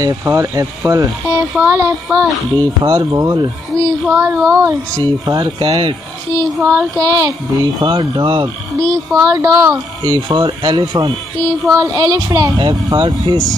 A for apple. A for apple. B for ball. B for ball. C for cat. C for cat. D for dog. D for dog. E for elephant. E for elephant. F for fish.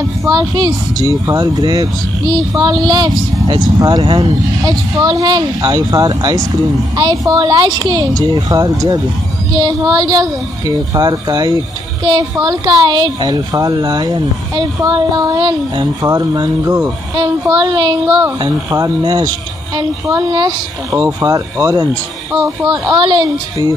F for fish. G for grapes. G for grapes. H for hen. H for hen. I for ice cream. I for ice cream. J for jug. K for jug K for kite K for kite L for lion L for lion M for mango M for mango M for nest. N for nest. O for orange. O for orange. P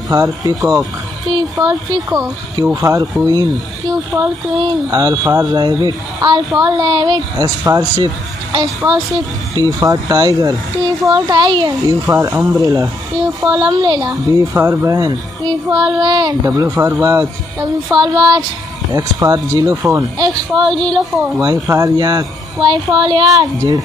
for peacock. P for peacock. Q for queen. Q for queen. R for rabbit. R for rabbit. S for sheep. S for sheep. T for tiger. T for tiger. U for umbrella. U for umbrella. B for van. V for van. W for watch. W for watch. X for xylophone. X for xylophone. Y for yak. Y for yard. Z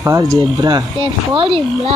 for zebra. Z for zebra.